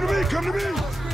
Come to me, come to me.